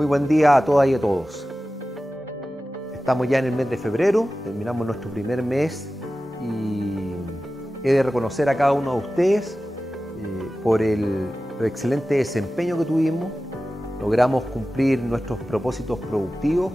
Muy buen día a todas y a todos. Estamos ya en el mes de febrero, terminamos nuestro primer mes y he de reconocer a cada uno de ustedes eh, por el, el excelente desempeño que tuvimos. Logramos cumplir nuestros propósitos productivos,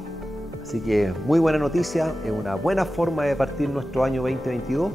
así que muy buena noticia, es una buena forma de partir nuestro año 2022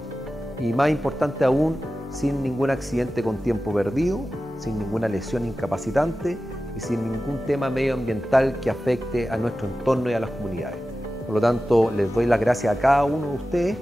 y más importante aún, sin ningún accidente con tiempo perdido, sin ninguna lesión incapacitante y sin ningún tema medioambiental que afecte a nuestro entorno y a las comunidades. Por lo tanto, les doy las gracias a cada uno de ustedes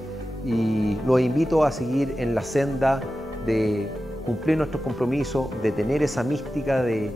y los invito a seguir en la senda de cumplir nuestros compromisos, de tener esa mística, de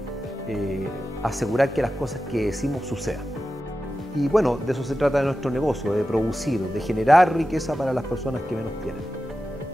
eh, asegurar que las cosas que decimos sucedan. Y bueno, de eso se trata de nuestro negocio, de producir, de generar riqueza para las personas que menos tienen.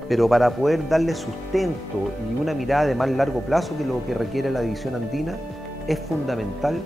Pero para poder darle sustento y una mirada de más largo plazo que lo que requiere la división andina, es fundamental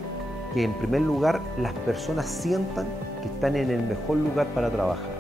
que en primer lugar las personas sientan que están en el mejor lugar para trabajar.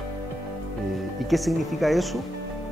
Eh, ¿Y qué significa eso?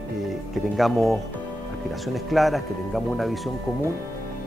Eh, que tengamos aspiraciones claras, que tengamos una visión común,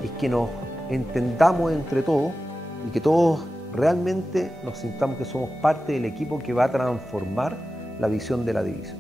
es que nos entendamos entre todos y que todos realmente nos sintamos que somos parte del equipo que va a transformar la visión de la división.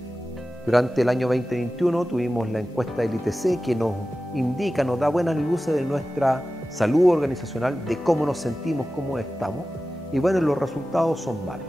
Durante el año 2021 tuvimos la encuesta del ITC que nos indica, nos da buenas luces de nuestra salud organizacional, de cómo nos sentimos, cómo estamos. Y bueno, los resultados son malos.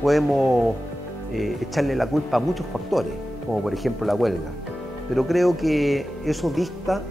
Podemos eh, echarle la culpa a muchos factores, como por ejemplo la huelga. Pero creo que eso dista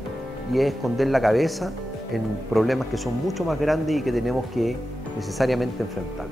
y es esconder la cabeza en problemas que son mucho más grandes y que tenemos que necesariamente enfrentar.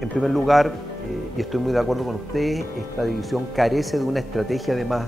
En primer lugar, eh, y estoy muy de acuerdo con ustedes, esta división carece de una estrategia de más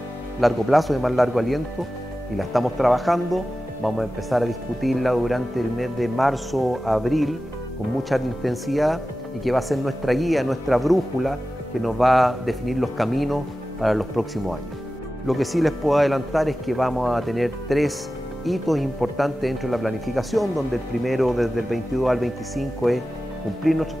largo plazo, de más largo aliento, y la estamos trabajando. Vamos a empezar a discutirla durante el mes de marzo, abril, con mucha intensidad, y que va a ser nuestra guía, nuestra brújula, que nos va a definir los caminos para los próximos años. Lo que sí les puedo adelantar es que vamos a tener tres hitos importantes dentro de la planificación, donde el primero desde el 22 al 25 es cumplir nuestros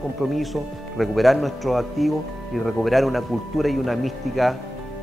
compromisos, recuperar nuestros activos y recuperar una cultura y una mística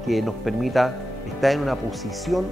que nos permita estar en una posición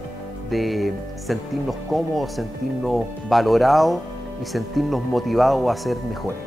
de sentirnos cómodos, sentirnos valorados y sentirnos motivados a ser mejores.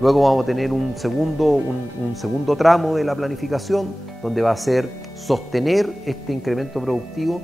Luego vamos a tener un segundo, un, un segundo tramo de la planificación donde va a ser sostener este incremento productivo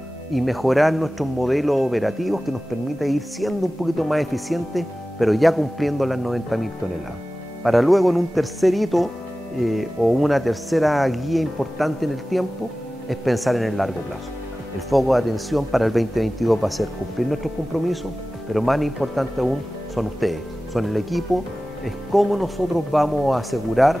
y mejorar nuestros modelos operativos que nos permita ir siendo un poquito más eficientes, pero ya cumpliendo las 90.000 toneladas. Para luego en un tercer hito eh, o una tercera guía importante en el tiempo es pensar en el largo plazo. El foco de atención para el 2022 va a ser cumplir nuestros compromisos, pero más importante aún son ustedes, son el equipo, es cómo nosotros vamos a asegurar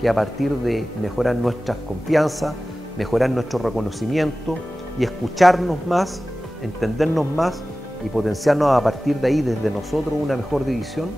que a partir de mejorar nuestras confianzas, mejorar nuestro reconocimiento y escucharnos más, entendernos más y potenciarnos a partir de ahí desde nosotros una mejor división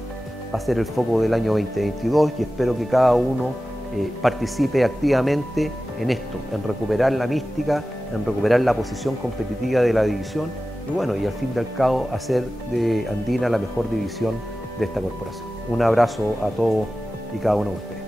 va a ser el foco del año 2022 y espero que cada uno eh, participe activamente en esto, en recuperar la mística, en recuperar la posición competitiva de la división y bueno, y al fin y al cabo hacer de Andina la mejor división de esta corporación. Un abrazo a todos y cada uno de ustedes.